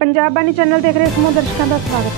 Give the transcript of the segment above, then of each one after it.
ਪੰਜਾਬ ਬਾਣੀ ਚੈਨਲ ਦੇਖ ਰਹੇ ਸਮੂਹ ਦਰਸ਼ਕਾਂ ਦਾ ਸਵਾਗਤ।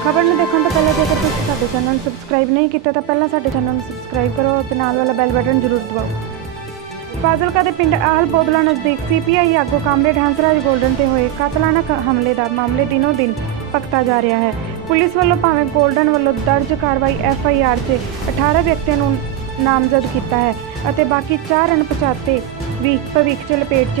ਖਬਰ ਨੂੰ ਦੇਖਣ ਤੋਂ ਪਹਿਲਾਂ ਜੇਕਰ ਤੁਸੀਂ ਸਾਡੇ ਚੈਨਲ ਨੂੰ ਸਬਸਕ੍ਰਾਈਬ ਨਹੀਂ ਕੀਤਾ, ਤਾਂ ਪਹਿਲਾਂ ਸਾਡੇ ਚੈਨਲ ਨੂੰ ਸਬਸਕ੍ਰਾਈਬ ਕਰੋ ਤੇ ਨਾਲ ਵਾਲਾ ਬੈਲ ਬਟਨ ਜ਼ਰੂਰ ਦਬਾਓ। ਫਾਜ਼ਿਲਕਾ ਦੇ ਪਿੰਡ ਆਹਲ ਬੋਦਲਾ ਨਜ਼ਦੀਕ ਸੀਪੀਆਈ ਆਗੂ ਕਾਮਰੇਡ ਹੰਸਰਾਜ ਗੋਲਡਨ ਤੇ ਹੋਏ ਕਾਤਲਾਨਾ ਹਮਲੇ ਦਾ ਮਾਮਲੇ ਦਿਨੋ ਦਿਨ ਭਖਦਾ ਜਾ ਰਿਹਾ ਹੈ। ਪੁਲਿਸ ਵੱਲੋਂ ਭਾਵੇਂ ਗੋਲਡਨ ਵੱਲੋਂ ਦਰਜ ਕਾਰਵਾਈ ਐਫ ਆਈ ਆਰ 'ਚ 18 ਵਿਅਕਤੀਆਂ ਨੂੰ ਨਾਮਜ਼ਦ ਕੀਤਾ ਹੈ ਅਤੇ ਬਾਕੀ 4 ਅਣਪਛਾਤੇ ਵੀ ਭਵਿੱਖ 'ਚ ਲਪੇਟ 'ਚ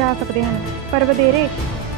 ਆ ਸਕਦੇ ਹਨ, ਪਰ ਵਧੇਰੇ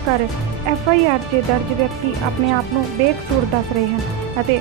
ਕਰ ਐਫ ਆਈ ਆਰ 'ਚ ਦਰਜ ਵਿਅਕਤੀ ਆਪਣੇ ਆਪ ਨੂੰ ਬੇਕਸੂਰ ਦੱਸ ਰਹੇ ਹਨ ਅਤੇ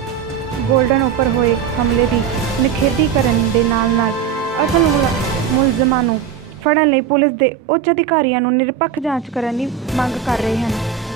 ਗੋਲਡਨ ਉੱਪਰ ਹੋਏ ਹਮਲੇ ਦੀ ਨਿਖੇਧੀ ਕਰਨ ਦੇ ਨਾਲ-ਨਾਲ ਅਸਲ ਮੁਲ- ਮੁਲਜ਼ਮਾਂ ਨੂੰ ਫੜਨ ਲਈ ਪੁਲਿਸ ਦੇ ਉੱਚ ਅਧਿਕਾਰੀਆਂ ਨੂੰ ਨਿਰਪੱਖ ਜਾਂਚ ਕਰਨ ਦੀ ਮੰਗ ਕਰ ਰਹੇ ਹਨ।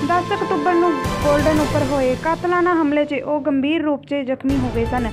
10 ਅਕਤੂਬਰ ਨੂੰ ਗੋਲਡਨ ਉੱਪਰ ਹੋਏ ਕਾਤਲਾਨਾ ਹਮਲੇ 'ਚ ਉਹ ਗੰਭੀਰ ਰੂਪ 'ਚ ਜ਼ਖਮੀ ਹੋ ਗਏ ਸਨ।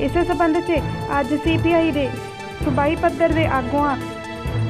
ਇਸੇ ਸਬੰਧ 'ਚ ਅੱਜ ਸੀਪੀਆਈ ਦੇ ਸੂਬਾਈ ਪੱਧਰ ਦੇ ਆਗੂਆਂ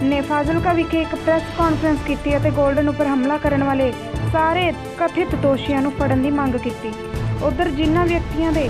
ਨੇ ਫਾਜ਼ਿਲਕਾ ਵਿਖੇ ਇੱਕ ਪ੍ਰੈਸ ਕਾਨਫਰੰਸ ਕੀਤੀ ਅਤੇ ਗੋਲਡਨ ਉੱਪਰ ਹਮਲਾ ਕਰਨ ਵਾਲੇ ਸਾਰੇ ਕਥਿਤ ਦੋਸ਼ੀਆਂ ਨੂੰ ਫੜਨ ਦੀ ਮੰਗ ਕੀਤੀ। ਉਧਰ ਜਿਨ੍ਹਾਂ ਵਿਅਕਤੀਆਂ ਦੇ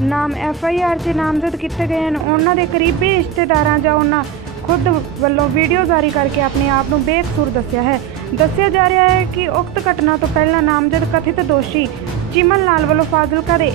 ਨਾਮ ਐਫ ਆਈ ਆਰ 'ਚ ਨਾਮਜ਼ਦ ਕੀਤੇ ਗਏ ਹਨ, ਉਹਨਾਂ ਦੇ ਕਰੀਬੀ ਰਿਸ਼ਤੇਦਾਰਾਂ ਜਾਂ ਉਹਨਾਂ ਖੁਦ ਵੱਲੋਂ ਵੀਡੀਓ ਜਾਰੀ ਕਰਕੇ ਆਪਣੇ ਆਪ ਨੂੰ ਬੇਕਸੂਰ ਦੱਸਿਆ ਹੈ। ਦੱਸਿਆ ਜਾ ਰਿਹਾ ਹੈ ਕਿ ਉਕਤ ਘਟਨਾ ਤੋਂ ਪਹਿਲਾਂ ਨਾਮਜ਼ਦ ਕਥਿਤ ਦੋਸ਼ੀ ਚਿਮਨ ਲਾਲ ਵੱਲੋਂ ਫਾਜ਼ਿਲਕਾ ਦੇ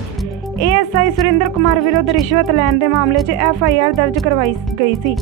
ਏਐਸਆਈ ਸੁਰਿੰਦਰ ਕੁਮਾਰ ਵਿਰੁੱਧ ਰਿਸ਼ਵਤ ਲੈਣ ਦੇ ਮਾਮਲੇ 'ਚ ਐਫ ਆਈ ਆਰ ਦਰਜ ਕਰਵਾਈ ਗਈ ਸੀ।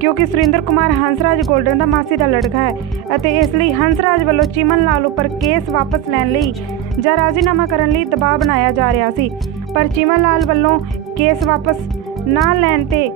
ਕਿਉਂਕਿ ਸੁਰਿੰਦਰ ਕੁਮਾਰ ਹੰਸਰਾਜ ਗੋਲਡਨ ਦਾ ਮਾਸੀ ਦਾ ਲੜਕਾ ਹੈ ਅਤੇ ਇਸ ਲਈ ਹੰਸਰਾਜ ਵੱਲੋਂ ਚਿਮਨ ਲਾਲ ਉੱਪਰ ਕੇਸ ਵਾਪਸ ਲੈਣ ਲਈ ਜਾਂ ਰਾਜ਼ੀਨਾਮਾ ਕਰਨ ਲਈ ਦਬਾਅ ਬਣਾਇਆ ਜਾ ਰਿਹਾ ਸੀ। ਪਰ ਚਿਮਨ ਲਾਲ ਵੱਲੋਂ ਕੇਸ ਵਾਪਸ ਨਾ ਲੈਣ ਤੇ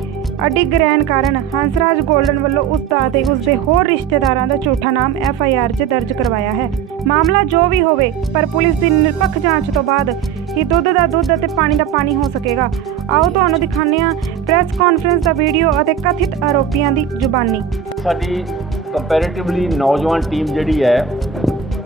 ਅਡਿਗ ਰਹਿਣ ਕਾਰਨ ਹੰਸਰਾਜ ਗੋਲਡਨ ਵੱਲੋਂ ਉਸ ਅਤੇ ਉਸਦੇ ਹੋਰ ਰਿਸ਼ਤੇਦਾਰਾਂ ਦਾ ਝੂਠਾ ਨਾਮ ਐਫ ਆਈ ਆਰ 'ਚ ਦਰਜ ਕਰਵਾਇਆ ਹੈ। ਮਾਮਲਾ ਜੋ ਵੀ ਹੋਵੇ, ਪਰ ਪੁਲਿਸ ਦੀ ਨਿਰਪੱਖ ਜਾਂਚ ਤੋਂ ਬਾਅਦ ਕਿ ਦੁੱਧ ਦਾ ਦੁੱਧ ਅਤੇ ਪਾਣੀ ਦਾ ਪਾਣੀ ਹੋ ਸਕੇਗਾ। ਆਓ ਤੁਹਾਨੂੰ ਦਿਖਾਉਂਦੇ ਹਾਂ ਪ੍ਰੈਸ ਕਾਨਫਰੰਸ ਦਾ ਵੀਡੀਓ ਅਤੇ ਕਥਿਤ ਆਰੋਪੀਆਂ ਦੀ ਜ਼ੁਬਾਨੀ। ਸਾਡੀ ਕੰਪੈਰੀਟਿਵਲੀ ਨੌਜਵਾਨ ਟੀਮ ਜਿਹੜੀ ਹੈ,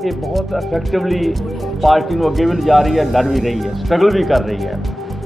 ਇਹ ਬਹੁਤ ਇਫੈਕਟਿਵਲੀ ਪਾਰਟੀ ਨੂੰ ਅੱਗੇ ਵੀ ਲਿਜਾ ਰਹੀ ਹੈ, ਲੜ ਵੀ ਰਹੀ ਹੈ ਸਟਰਗਲ ਵੀ ਕਰ ਰਹੀ ਹੈ।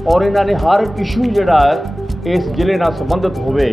ਔਰ ਇਹਨਾਂ ਨੇ ਹਰ ਇਸ਼ੂ ਜਿਹੜਾ ਇਸ ਜ਼ਿਲ੍ਹੇ ਨਾਲ ਸੰਬੰਧਿਤ ਹੋਵੇ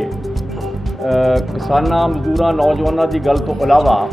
ਕਿਸਾਨਾਂ, ਮਜ਼ਦੂਰਾਂ, ਨੌਜਵਾਨਾਂ ਦੀ ਗੱਲ ਤੋਂ ਇਲਾਵਾ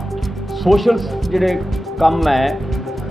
ਸੋਸ਼ਲ ਜਿਹੜੇ ਕੰਮ ਹੈ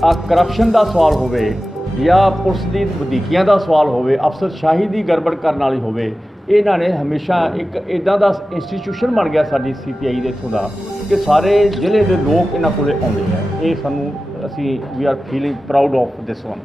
ਆ ਕਰਪਸ਼ਨ ਦਾ ਸਵਾਲ ਹੋਵੇ ਜਾਂ ਪੁਲਿਸ ਦੀ ਵਧੀਕੀਆਂ ਦਾ ਸਵਾਲ ਹੋਵੇ ਅਫਸਰਸ਼ਾਹੀ ਦੀ ਗੜਬੜ ਕਰਨ ਵਾਲੀ ਹੋਵੇ, ਇਹਨਾਂ ਨੇ ਹਮੇਸ਼ਾ ਇੱਕ ਇਦਾਂ ਦਾ ਇੰਸਟੀਟਿਊਸ਼ਨ ਬਣ ਗਿਆ ਸਾਡੀ ਸੀਪੀਆਈ ਦੇ ਇੱਥੋਂ ਦਾ ਕਿ ਸਾਰੇ ਜ਼ਿਲ੍ਹੇ ਦੇ ਲੋਕ ਇਹਨਾਂ ਕੋਲੇ ਆਉਂਦੇ ਆ। ਇਹ ਸਾਨੂੰ, ਅਸੀਂ ਵੀ are feeling proud of this one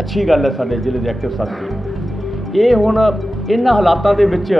ਅੱਛੀ ਗੱਲ ਹੈ ਸਾਡੇ ਜ਼ਿਲ੍ਹੇ ਦੇ ਐਕਟਿਵ ਸਾਥੀ। ਇਹ ਹੁਣ ਇਹਨਾਂ ਹਾਲਾਤਾਂ ਦੇ ਵਿੱਚ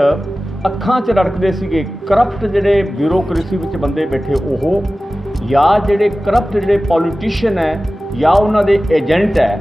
ਅੱਖਾਂ 'ਚ ਰੜਕਦੇ ਸੀਗੇ। ਕਰਪਟ ਜਿਹੜੇ ਬਿਊਰੋਕ੍ਰੇਸੀ ਵਿੱਚ ਬੰਦੇ ਬੈਠੇ, ਉਹ ਜਾਂ ਜਿਹੜੇ ਕਰਪਟ ਜਿਹੜੇ ਪੋਲੀਟੀਸ਼ੀਅਨ ਹੈ ਜਾਂ ਉਹਨਾਂ ਦੇ ਏਜੰਟ ਹੈ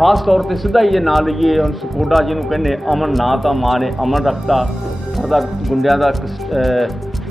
ਖਾਸ ਤੌਰ ਤੇ ਸਿੱਧਾ ਹੀ ਇਹ ਨਾਂ ਲਈਏ, ਹੁਣ ਸਕੋਡਾ ਜਿਹਨੂੰ ਕਹਿੰਦੇ ਅਮਨ ਨਾਂ ਤਾਂ ਮਾਂ ਨੇ, ਅਮਨ ਰੱਖਤਾ ਉਹਦਾ ਗੁੰਡਿਆਂ ਦਾ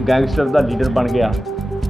ਗੈਂਗਸਟਰ ਦਾ ਲੀਡਰ ਬਣ ਗਿਆ।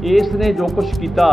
ਇਸ ਨੇ ਜੋ ਕੁਝ ਕੀਤਾ,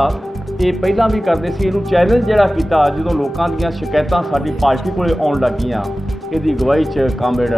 ਇਹ ਪਹਿਲਾਂ ਵੀ ਕਰਦੇ ਸੀ, ਇਹਨੂੰ ਚੈਲੰਜ ਜਿਹੜਾ ਕੀਤਾ, ਜਦੋਂ ਲੋਕਾਂ ਦੀਆਂ ਸ਼ਿਕਾਇਤਾਂ ਸਾਡੀ ਪਾਰਟੀ ਕੋਲੇ ਆਉਣ ਲੱਗੀਆਂ, ਇਹਦੀ ਅਗਵਾਈ 'ਚ ਕਾਮਰੇਡ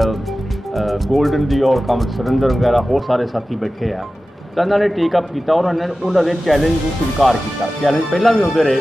ਗੋਲਡਨ ਦੀ ਔਰ ਕਾਮਰੇਡ ਸੁਰਿੰਦਰ ਵਗੈਰਾ ਹੋਰ ਸਾਰੇ ਸਾਥੀ ਬੈਠੇ ਆ। ਤਾਂ ਇਹਨਾਂ ਨੇ ਟੇਕ ਅਪ ਕੀਤਾ ਔਰ ਉਹਨਾਂ ਉਹਨਾਂ ਦੇ ਚੈਲੰਜ ਨੂੰ ਸਵੀਕਾਰ ਕੀਤਾ। ਚੈਲੰਜ ਪਹਿਲਾਂ ਵੀ ਹੁੰਦੇ ਰਹੇ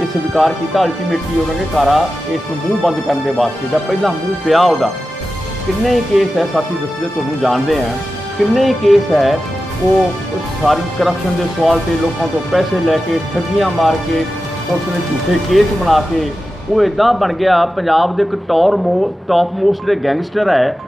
ਇਹ ਸਵੀਕਾਰ ਕੀਤਾ। ਅਲਟੀਮੇਟਲੀ ਉਹਨਾਂ ਨੇ ਕਾਰਾ ਇਸ ਨੂੰ ਮੂੰਹ ਬੰਦ ਕਰਨ ਦੇ ਵਾਸਤੇ ਦਾ ਪਹਿਲਾਂ ਮੂੰਹ ਪਿਆ ਉਹਦਾ। ਕਿੰਨੇ ਹੀ ਕੇਸ ਹੈ ਸਾਥੀ ਦੱਸਦੇ ਤੁਹਾਨੂੰ ਜਾਣਦੇ ਆ। ਕਿੰਨੇ ਹੀ ਕੇਸ ਹੈ ਉਹ ਸਾਰੀ ਕਰਪਸ਼ਨ ਦੇ ਸਵਾਲ ਤੇ ਲੋਕਾਂ ਤੋਂ ਪੈਸੇ ਲੈ ਕੇ, ਠੱਗੀਆਂ ਮਾਰ ਕੇ, ਉਸ ਨੇ ਝੂਠੇ ਕੇਸ ਬਣਾ ਕੇ, ਉਹ ਇਦਾਂ ਬਣ ਗਿਆ। ਪੰਜਾਬ ਦੇ ਇੱਕ ਟੌਰ ਮੋ ਟੌਪ ਮੋਸਟ ਜਿਹੜੇ ਗੈਂਗਸਟਰ ਹੈ।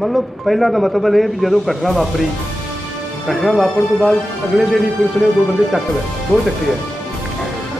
ਮਤਲਬ ਪਹਿਲਾਂ ਤਾਂ ਮਤਲਬ ਇਹ ਵੀ ਜਦੋਂ ਘਟਨਾ ਵਾਪਰੀ, ਘਟਨਾ ਵਾਪਰਨ ਤੋਂ ਬਾਅਦ ਅਗਲੇ ਦਿਨ ਹੀ ਪੁਲਿਸ ਨੇ ਦੋ ਬੰਦੇ ਚੱਕ ਲਏ। ਦੋ ਚੱਕੇ ਆ।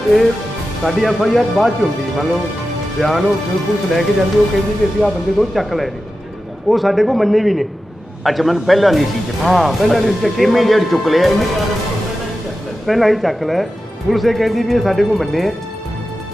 ਇਹ ਸਾਡੀ ਐਫ ਆਈ ਆਰ ਬਾਅਦ ਚ ਹੁੰਦੀ ਮੰਨ ਲਓ ਬਿਆਨ ਉਹ ਜਦੋਂ ਪੁਲਿਸ ਲੈ ਕੇ ਜਾਂਦੀ ਉਹ ਕਹਿੰਦੀ ਕਿ ਅਸੀਂ ਆ ਬੰਦੇ ਦੋ ਚੱਕ ਲਏ ਨੇ। ਉਹ ਸਾਡੇ ਕੋਲ ਮੰਨੇ ਵੀ ਨੇ। ਅੱਛਾ ਮੈਨੂੰ ਪਹਿਲਾਂ ਨਹੀਂ ਸੀ ਹਾਂ ਪਹਿਲਾਂ ਨਹੀਂ ਚੱਕੇ ਇਮੀਡੀਏਟ ਚੁੱਕ ਲਿਆ ਪਹਿਲਾਂ ਹੀ ਚੱਕ ਲਏ ਪੁਲਿਸ ਇਹ ਕਹਿੰਦੀ ਵੀ ਇਹ ਸਾਡੇ ਕੋਲ ਮੰਨੇ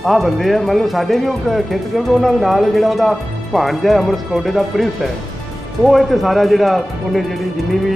ਆ। ਬੰਦੇ ਆ ਮੰਨ ਲਓ ਸਾਡੇ ਵੀ ਉਹ ਖਿੱਚ ਕਿਉਂਕਿ ਉਹਨਾਂ ਦੇ ਨਾਲ ਜਿਹੜਾ ਉਹਦਾ ਭਾਣਜਾ ਹੈ, ਅਮਰ ਸਕੋਡੇ ਦਾ ਪ੍ਰਿੰਸ ਹੈ। ਉਹ ਇੱਥੇ ਸਾਰਾ ਜਿਹੜਾ ਉਹਨੇ ਜਿਹੜੀ ਜਿੰਨੀ ਵੀ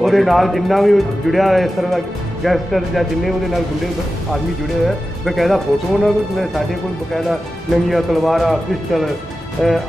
ਉਹਦੇ ਨਾਲ ਜਿੰਨਾ ਵੀ ਉਹ ਜੁੜਿਆ ਹੋਇਆ ਇਸ ਤਰ੍ਹਾਂ ਦਾ ਗੈਸਟਰ ਜਾਂ ਜਿੰਨੇ ਉਹਦੇ ਨਾਲ ਗੁੰਡੇ ਆਦਮੀ ਜੁੜੇ ਹੋਏ ਆ, ਬਕਾਇਦਾ ਫੋਟੋ ਉਹਨਾਂ ਕੋਲ ਸਾਡੇ ਕੋਲ ਬਕਾਇਦਾ ਨੰਗੀਆਂ ਤਲਵਾਰਾਂ ਪਿਸਟਲ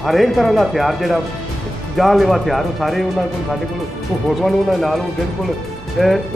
ਹਰੇਕ ਤਰ੍ਹਾਂ ਦਾ ਹਥਿਆਰ ਜਿਹੜਾ ਜਾਨਲੇਵਾ ਹਥਿਆਰ, ਉਹ ਸਾਰੇ ਉਹਨਾਂ ਕੋਲ, ਸਾਡੇ ਕੋਲ, ਉਹ ਫੋਟੋਆਂ ਨੂੰ ਉਹਨਾਂ ਨਾਲ ਉਹ ਬਿਲਕੁਲ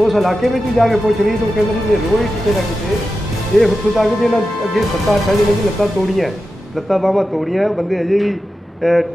ਉਸ ਇਲਾਕੇ ਵਿੱਚ ਵੀ ਜਾ ਕੇ ਪੁੱਛ ਰਹੀ ਤਾਂ ਕਹਿੰਦੇ ਨੇ ਰੋਜ਼ ਕਿਤੇ ਨਾ ਕਿਤੇ ਇਹ ਹੁੱਥੋਂ ਤੱਕ ਵੀ ਇਹਨਾਂ ਅੱਗੇ ਸੱਤਾਂ ਅੱਠਾਂ ਜਿਹਨਾਂ ਦੀ ਲੱਤਾਂ ਤੋੜੀਆਂ, ਲੱਤਾਂ ਬਾਹਾਂ ਤੋੜੀਆਂ ਬੰਦੇ ਅਜੇ ਵੀ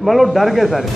ਮੰਨ ਲਓ ਡਰ ਗਏ ਸਾਰੇ।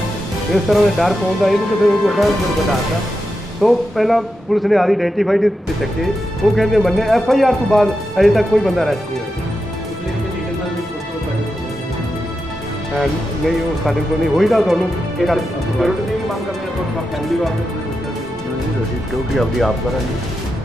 ਇਸ ਤਰ੍ਹਾਂ ਦਾ ਡਰ ਪਾਉਂਦਾ ਇਹਨੂੰ ਕਿਤੇ ਉਹ ਵੱਡਾ ਵਧਾਤਾ ਸੋ ਪਹਿਲਾਂ ਪੁਲਿਸ ਨੇ ਆਦੀ ਆਇਡੈਂਟੀਫਾਈਡ ਤੇ ਚੱਕੇ। ਉਹ ਕਹਿੰਦੇ ਮੰਨੇ ਐਫ ਆਈ ਆਰ ਤੋਂ ਬਾਅਦ ਅਜੇ ਤੱਕ ਕੋਈ ਬੰਦਾ ਅਰੈਸਟ ਨਹੀਂ ਹੋਇਆ। ਅਹ ਨਹੀਂ ਉਹ ਸਾਡੇ ਕੋਲ ਨਹੀਂ ਹੋਈ ਤਾਂ ਤੁਹਾਨੂੰ ਇਹ ਕਰ ਡਿਊਟੀ ਆਪਦੀ ਆਪ ਕਰਾਂਗੇ।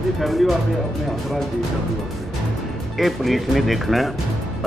ਜੀ ਫੈਮਿਲੀ ਵਾਸਤੇ ਆਪਣੇ ਅਫਸਰਾਂ ਦੀ ਕਰਦੀ ਵਾਸਤੇ ਇਹ ਪੁਲਿਸ ਨੇ ਦੇਖਣਾ ਹੈ।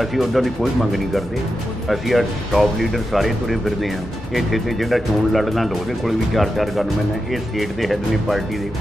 ਅਸੀਂ ਉੱਦਾਂ ਦੀ ਕੋਈ ਮੰਗ ਨਹੀਂ ਕਰਦੇ। ਅਸੀਂ ਆ ਟੌਪ ਲੀਡਰ ਸਾਰੇ ਤੁਰੇ ਫਿਰਦੇ ਆ ਇੱਥੇ ਤੇ ਜਿਹੜਾ ਚੋਣ ਲੜਨਾ ਉਹਦੇ ਕੋਲ ਵੀ ਚਾਰ ਚਾਰ ਗਨਮੈਨ ਹੈ ਇਹ ਸਟੇਟ ਦੇ ਹੈੱਡ ਨੇ ਪਾਰਟੀ ਦੇ।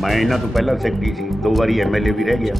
ਮੈਂ ਇਹਨਾਂ ਤੋਂ ਪਹਿਲਾਂ ਸੈਕਟਰੀ ਸੀ ਦੋ ਵਾਰੀ ਐਮਐਲਏ ਵੀ ਰਹਿ ਗਿਆ।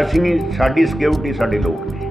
ਅਸੀਂ ਸਾਡੀ ਸਿਕਿਉਰਿਟੀ ਸਾਡੇ ਲੋਕ ਨੇ।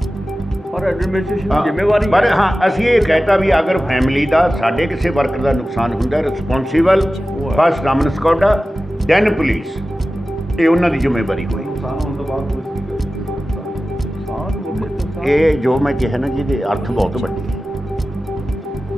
ਔਰ ਐਡਮਿਨਿਸਟ੍ਰੇਸ਼ਨ ਦੀ ਜ਼ਿੰਮੇਵਾਰੀ ਪਰ ਹੈ। ਅਸੀਂ ਇਹ ਕਹਿਤਾ ਵੀ ਅਗਰ ਫੈਮਿਲੀ ਦਾ ਸਾਡੇ ਕਿਸੇ ਵਰਕਰ ਦਾ ਨੁਕਸਾਨ ਹੁੰਦਾ ਰਿਸਪੌਂਸੀਬਲ। ਫਸਟ ਰਾਮਨ ਸਕੌਟਾ ਦੈਨ ਪੁਲਿਸ ਇਹ ਉਹਨਾਂ ਦੀ ਜ਼ਿੰਮੇਵਾਰੀ ਹੋਈ ਨੁਕਸਾਨ ਹੋਣ ਤੋਂ ਬਾਅਦ ਪੁਲਿਸ ਕੀ ਕਰੇਗੀ ਇਹ ਜੋ ਮੈਂ ਕਿਹਾ ਨਾ ਜੀ ਇਹਦੇ ਅਰਥ ਬਹੁਤ ਵੱਡੇ ਹੈ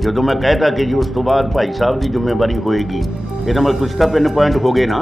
ਜਦੋਂ ਮੈਂ ਕਹਿਤਾ ਕਿ ਜੀ ਉਸ ਤੋਂ ਬਾਅਦ ਭਾਈ ਸਾਹਿਬ ਦੀ ਜ਼ਿੰਮੇਵਾਰੀ ਹੋਏਗੀ ਇਹਦਾ ਮਤਲਬ ਤੁਸੀਂ ਤਾਂ ਪਿੰਨ ਪੁਆਇੰਟ ਹੋ ਗਏ ਨਾ।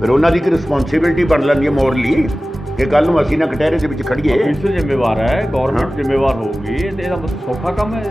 ਫਿਰ ਉਹਨਾਂ ਦੀ ਇੱਕ ਰਿਸਪੌਂਸਿਬਿਲਟੀ ਬਣ ਲੈਂਦੀ ਹੈ ਮੋਰਲੀ ਕਿ ਕੱਲ ਨੂੰ ਅਸੀਂ ਨਾ ਕਟਹਿਰੇ ਦੇ ਵਿੱਚ ਖੜੀਏ ਪੁਲਿਸ ਜ਼ਿੰਮੇਵਾਰ ਹੈ ਹਾਂ। ਗਵਰਨਮੈਂਟ ਜ਼ਿੰਮੇਵਾਰ ਹੋਊਗੀ ਤੇ ਇਹਦਾ ਮਤਲਬ ਸੌਖਾ ਕੰਮ ਹੈ।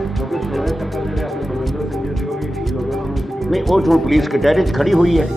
ਨਹੀਂ ਉਹ ਹੁਣ ਪੁਲਿਸ ਕਟਹਿਰੇ 'ਚ ਖੜੀ ਹੋਈ ਹੈ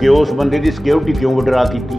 ਕਿ ਉਸ ਬੰਦੇ ਦੀ ਸਿਕਿਉਰਿਟੀ ਕਿਉਂ ਵਿਡਰਾ ਕੀਤੀ?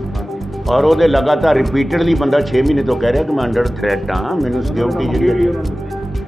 ਔਰ ਉਹਦੇ ਲਗਾਤਾਰ ਰਿਪੀਟਡਲੀ ਬੰਦਾ 6 ਮਹੀਨੇ ਤੋਂ ਕਹਿ ਰਿਹਾ ਕਿ ਮੈਂ ਅੰਡਰ ਥ੍ਰੈਟ ਹਾਂ ਮੈਨੂੰ ਸਿਕਿਉਰਿਟੀ ਜਿਹੜੀ ਹੈ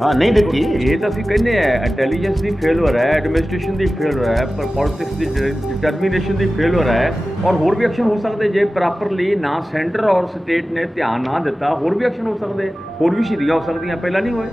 ਹਾਂ ਨਹੀਂ ਦਿੱਤੀ। ਇਹ ਤਾਂ ਅਸੀਂ ਕਹਿੰਦੇ ਆ ਇੰਟੈਲੀਜੈਂਸ ਦੀ ਫੇਲਰ ਹੈ ਐਡਮਿਨਿਸਟ੍ਰੇਸ਼ਨ ਦੀ ਫੇਲਰ ਹੈ ਪਰ ਪੋਲਿਟਿਕਸ ਦੀ ਡਿਟਰਮੀਨੇਸ਼ਨ ਦੀ ਫੇਲਰ ਹੈ ਔਰ ਹੋਰ ਵੀ ਐਕਸ਼ਨ ਹੋ ਸਕਦੇ ਜੇ ਪ੍ਰੋਪਰਲੀ ਨਾ ਸੈਂਟਰ ਔਰ ਸਟੇਟ ਨੇ ਧਿਆਨ ਨਾ ਦਿੱਤਾ ਹੋਰ ਵੀ ਐਕਸ਼ਨ ਹੋ ਸਕਦੇ ਹੋਰ ਵੀ ਸ਼ਹੀਦੀਆਂ ਹੋ ਸਕਦੀਆਂ ਪਹਿਲਾਂ ਨਹੀਂ ਹੋਏ।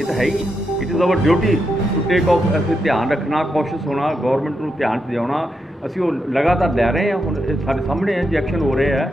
ਇਹ ਤਾਂ ਹੈ ਹੀ it is our duty to take of ਅਸੀਂ ਧਿਆਨ ਰੱਖਣਾ ਕੋਸ਼ਿਸ਼ ਹੋਣਾ ਗਵਰਨਮੈਂਟ ਨੂੰ ਧਿਆਨ 'ਚ ਦਿਵਾਉਣਾ ਅਸੀਂ ਉਹ ਲਗਾਤਾਰ ਲੈ ਰਹੇ ਹਾਂ, ਹੁਣ ਇਹ ਸਾਡੇ ਸਾਹਮਣੇ ਹੈ ਐਕਸ਼ਨ ਹੋ ਰਿਹਾ ਹੈ।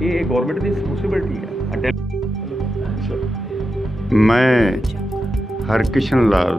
ਇਹ ਗਵਰਨਮੈਂਟ ਦੀ ਰਿਸਪੌਂਸਿਬਿਲਟੀ ਹੈ। ਮੈਂ ਹਰਕਿਸ਼ਨ ਲਾਲ,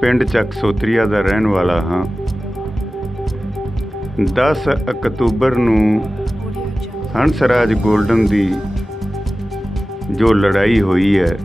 ਪਿੰਡ ਚੱਕ ਸੋਤਰੀਆ ਦਾ ਰਹਿਣ ਵਾਲਾ ਹਾਂ। 10 ਅਕਤੂਬਰ ਨੂੰ ਹੰਸਰਾਜ 골ਡਨ ਦੀ ਜੋ ਲੜਾਈ ਹੋਈ ਹੈ,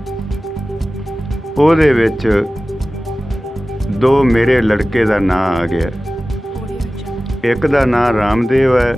ਉਹਦੇ ਵਿੱਚ ਦੋ ਮੇਰੇ ਲੜਕੇ ਦਾ ਨਾਂ ਆ ਗਿਆ। ਇੱਕ ਦਾ ਨਾਂ ਰਾਮਦੇਵ ਹੈ,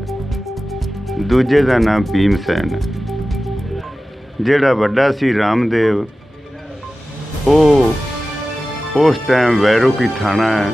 ਦੂਜੇ ਦਾ ਨਾਂ ਭੀਮਸੈਨ ਹੈ। ਜਿਹੜਾ ਵੱਡਾ ਸੀ ਰਾਮਦੇਵ, ਉਹ ਉਸ ਟਾਈਮ ਵੈਰੋ ਕੀ ਥਾਣਾ ਹੈ।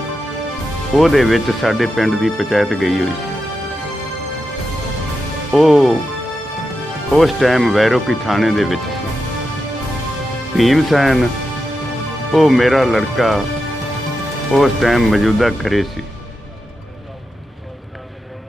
ਉਹਦੇ ਵਿੱਚ ਸਾਡੇ ਪਿੰਡ ਦੀ ਪੰਚਾਇਤ ਗਈ ਹੋਈ ਸੀ। ਉਹ ਉਸ ਟਾਈਮ ਵੈਰੋ ਕੀ ਥਾਣੇ ਦੇ ਵਿੱਚ ਸੀ। ਭੀਮਸੈਨ, ਉਹ ਮੇਰਾ ਲੜਕਾ, ਉਸ ਟਾਈਮ ਮੌਜੂਦਾ ਘਰੇ ਸੀ।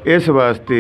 ਇਸ ਵਾਸਤੇ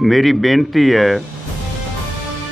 ਮੇਰੀ ਬੇਨਤੀ ਹੈ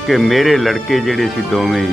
ਕਿ ਮੇਰੇ ਲੜਕੇ ਜਿਹੜੇ ਸੀ ਦੋਵੇਂ,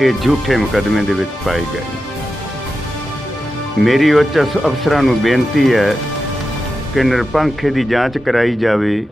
ਇਹ ਝੂਠੇ ਮੁਕੱਦਮੇ ਦੇ ਵਿੱਚ ਪਾਏ ਗਏ ਮੇਰੀ ਉੱਚ ਅਫਸਰਾਂ ਨੂੰ ਬੇਨਤੀ ਹੈ ਕਿ ਨਿਰਪੰਖ ਦੀ ਜਾਂਚ ਕਰਾਈ ਜਾਵੇ।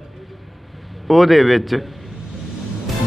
ਉਹਦੇ ਵਿੱਚ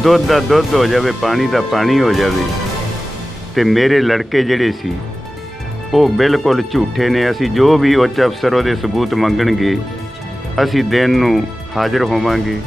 ਦੁੱਧ ਦਾ ਦੁੱਧ ਹੋ ਜਾਵੇ, ਪਾਣੀ ਦਾ ਪਾਣੀ ਹੋ ਜਾਵੇ ਤੇ ਮੇਰੇ ਲੜਕੇ ਜਿਹੜੇ ਸੀ ਉਹ ਬਿਲਕੁਲ ਝੂਠੇ ਨੇ। ਅਸੀਂ ਜੋ ਵੀ ਉੱਚ ਅਫਸਰ ਉਹਦੇ ਸਬੂਤ ਮੰਗਣਗੇ ਅਸੀਂ ਦਿਨ ਨੂੰ ਹਾਜ਼ਰ ਹੋਵਾਂਗੇ।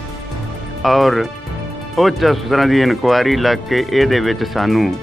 ਔਰ ਉੱਚ ਅਫਸਰਾਂ ਦੀ ਇਨਕੁਆਇਰੀ ਲੱਗ ਕੇ ਇਹਦੇ ਵਿੱਚ ਸਾਨੂੰ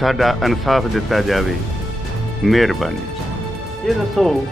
ਸਾਡਾ ਇਨਸਾਫ ਦਿੱਤਾ ਜਾਵੇ। ਮਿਹਰਬਾਨੀ। ਇਹ ਦੱਸੋ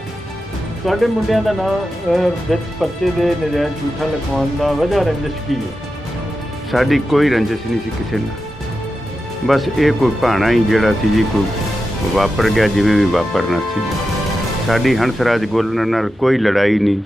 ਤੁਹਾਡੇ ਮੁੰਡਿਆਂ ਦਾ ਨਾਂ ਅਹ, ਵਿੱਚ ਪਰਚੇ ਦੇ ਨਜਾਇਜ਼ ਝੂਠਾ ਲਿਖਵਾਉਣ ਦਾ ਵਜ੍ਹਾ ਰੰਜਿਸ਼ ਕੀ ਹੈ? ਸਾਡੀ ਕੋਈ ਰੰਜਿਸ਼ ਨਹੀਂ ਸੀ ਕਿਸੇ ਨਾਲ। ਬਸ ਇਹ ਕੋਈ ਭਾਣਾ ਹੀ ਜਿਹੜਾ ਸੀ ਜੀ ਕੋਈ ਵਾਪਰ ਗਿਆ ਜਿਵੇਂ ਵੀ ਵਾਪਰਨਾ ਸੀ। ਸਾਡੀ ਹੰਸਰਾਜ ਗੋਲਨ ਨਾਲ ਕੋਈ ਲੜਾਈ ਨਹੀਂ,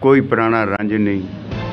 ਕੋਈ ਪੁਰਾਣਾ ਰੰਜ ਨਹੀਂ।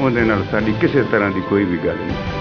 ਉਹਦੇ ਨਾਲ ਸਾਡੀ ਕਿਸੇ ਤਰ੍ਹਾਂ ਦੀ ਕੋਈ ਵੀ ਗੱਲ ਨਹੀਂ।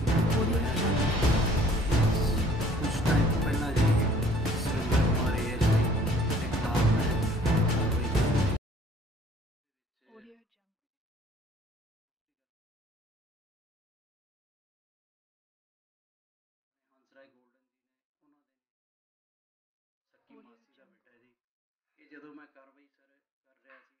ਜਦੋਂ ਮੈਂ ਕਾਰਵਾਈ ਸਰ ਕਰ ਰਿਹਾ ਸੀ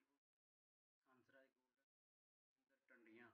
ਹੰਸਰਾਜ ਗੋਲਡਨ ਅੰਦਰ ਟੰਡੀਆਂ।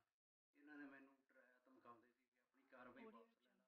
ਇਹਨਾਂ ਨੇ ਮੈਨੂੰ ਡਰਾਇਆ ਧਮਕਾਉਂਦੇ ਸੀ ਕਿ ਆਪਣੀ ਕਾਰਵਾਈ ਵਾਪਸ ਲੈ ਲੈ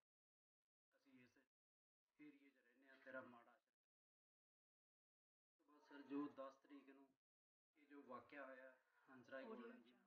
ਅਸੀਂ ਇਸ ਏਰੀਏ 'ਚ ਰਹਿੰਦੇ ਆ ਤੇਰਾ ਮਾੜਾ ਅਸਰ। ਬਸ ਸਰ ਜੋ 10 ਤਰੀਕ ਨੂੰ ਇਹ ਜੋ ਵਾਕਿਆ ਹੋਇਆ ਹੰਸਰਾਜ ਗੋਲਡਨ ਜੀ ਨਾਲ,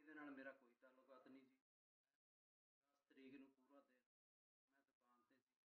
ਇਹਦੇ ਨਾਲ ਮੇਰਾ ਕੋਈ ਤਾਲੁਕਾਤ ਨਹੀਂ ਜੀ 10 ਤਰੀਕ ਨੂੰ ਪੂਰਾ ਦਿਨ ਮੈਂ ਦੁਕਾਨ ਤੇ ਸੀ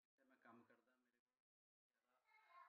ਜਿੱਥੇ ਮੈਂ ਕੰਮ ਕਰਦਾ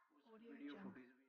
ਮੇਰੇ ਕੋਲ ਵੀਡੀਓ ਫੁਟੇਜ ਵੀ ਨੇ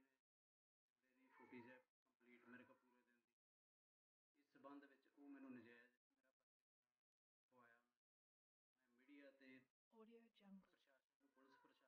ਮੇਰੀ ਫੁਟੇਜ ਹੈ ਕੰਪਲੀਟ ਮੇਰੇ ਕੋਲ ਪੂਰੇ ਦਿਨ ਦੀ ਇਸ ਸਬੰਧ ਵਿੱਚ ਉਹ ਮੈਨੂੰ ਨਜਾਇਜ਼ ਮੇਰਾ ਪਰਚਾ ਖਵਾਇਆ ਮੈਂ ਮੀਡੀਆ ਤੇ ਪ੍ਰਸ਼ਾਸਨ ਨੂੰ ਪੁਲਿਸ ਪ੍ਰਸ਼ਾਸਨ ਨੂੰ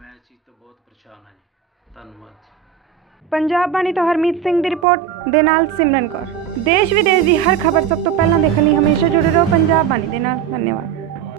ਹੱਥ ਇਸ ਚੀਜ਼ ਤੋਂ ਬਹੁਤ ਪਰੇਸ਼ਾਨ ਹਾਂ ਜੀ। ਧੰਨਵਾਦ ਜੀ। ਪੰਜਾਬ ਬਾਣੀ ਤੋਂ ਹਰਮੀਤ ਸਿੰਘ ਦੀ ਰਿਪੋਰਟ ਦੇ ਨਾਲ ਸਿਮਰਨ ਕੌਰ। ਦੇਸ਼ ਵਿਦੇਸ਼ ਦੀ ਹਰ ਖਬਰ ਸਭ ਤੋਂ ਪਹਿਲਾਂ ਦੇਖਣ ਲਈ ਹਮੇਸ਼ਾ ਜੁੜੇ ਰਹੋ ਪੰਜਾਬ ਬਾਣੀ ਦੇ ਨਾਲ। ਧੰਨਵਾਦ।